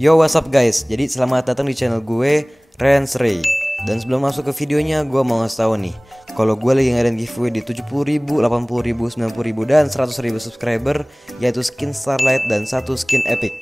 Yo what's up guys, jadi selamat datang di channel gue, Rens Ray. Dan sebelum masuk ke videonya, gue mau ngasih tau nih Kalau gue lagi ngadain giveaway di 70 ribu, 80 ribu, 90 ribu, dan 100 ribu subscriber Yaitu skin Starlight dan satu skin Epic.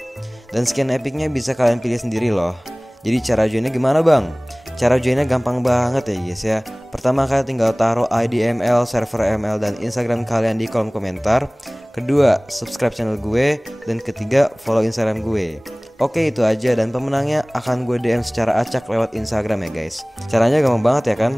Dan skin Epicnya bisa kalian pilih sendiri loh. Jadi cara joinnya gimana bang? Cara joinnya gampang banget ya guys ya. Pertama kalian tinggal taruh ID ML, server ML, dan Instagram kalian di kolom komentar. Kedua, subscribe channel gue. Dan ketiga, follow Instagram gue Oke itu aja. Dan pemenangnya akan gue DM secara acak lewat Instagram ya guys. Caranya gampang banget ya kan?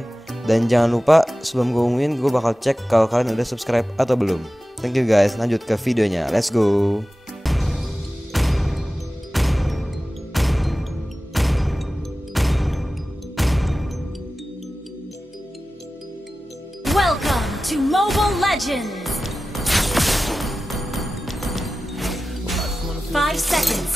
Dan jangan lupa sebelum gue umumin gue bakal cek kalau kalian udah subscribe atau belum. Thank you guys. Lanjut ke videonya. Let's go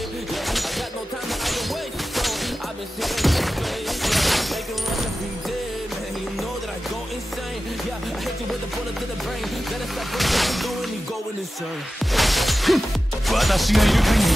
私がいる限り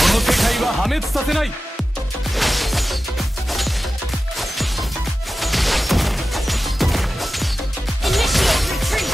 この世界は破滅させない。Initiate retreat!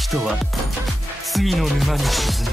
人は罪の沼に沈ん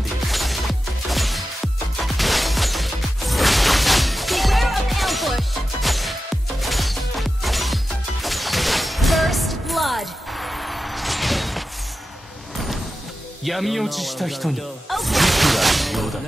闇落ちした人に。Okay, 不要だよ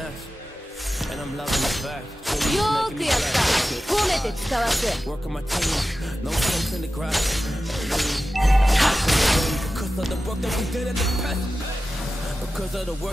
ーくやった。褒めて使わせ。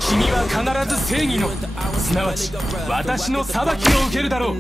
君は必ず正義のすなわち私の裁きを受けるだろう!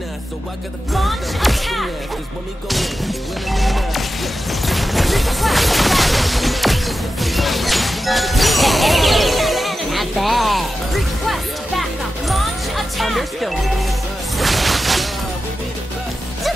ちょっ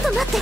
と待って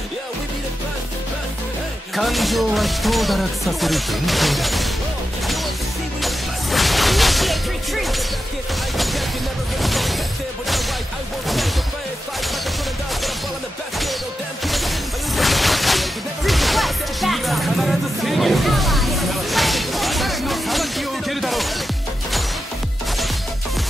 感情は人を堕落させる伝統だ。Retreat!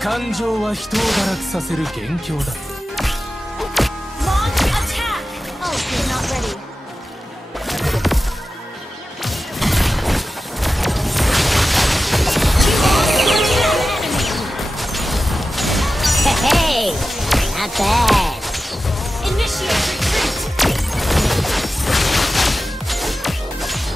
感情は人を堕落させる元凶だ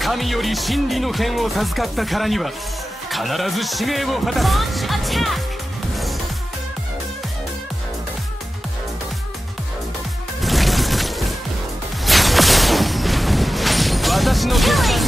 神より真理の剣を授かったからには必ず使命を果たす。私の剣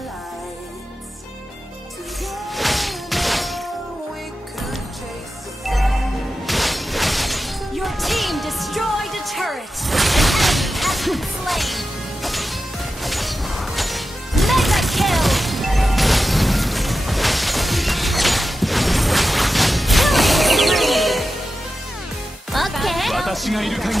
私がいる限り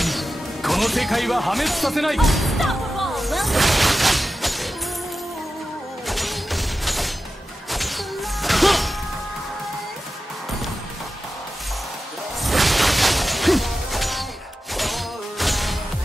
この世界は破滅させない!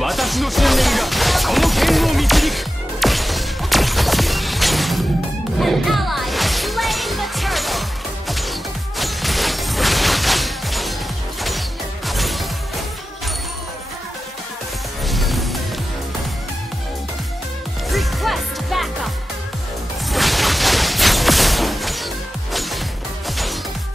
私の信念がこの剣を導く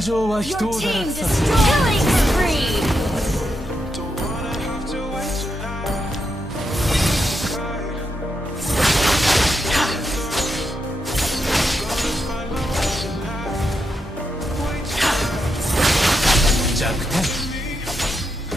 弱点。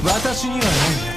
私にはないね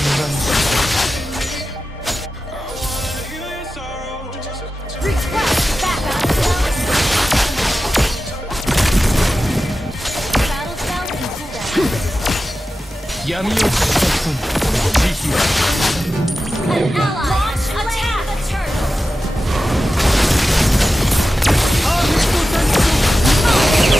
闇を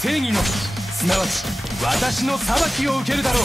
正義のすなわち私の裁きを受けるだろう。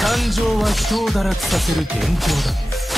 感情は人を堕落させる元凶だ。